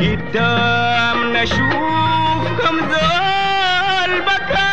قدام نشوف زول بكى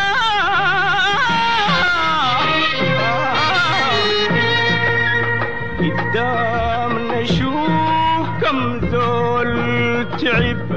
قدام نشوف كم زول تعب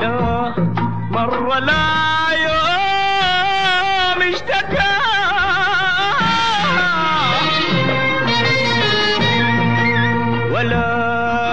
لا مرة لا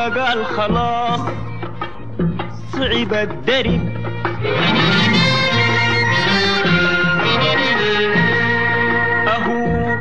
قال خلاص صعب الدرب أهو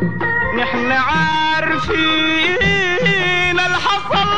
نحن عارفين الحصل.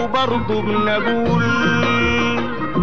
وبرضه بنقول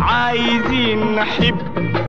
عايزين نحب.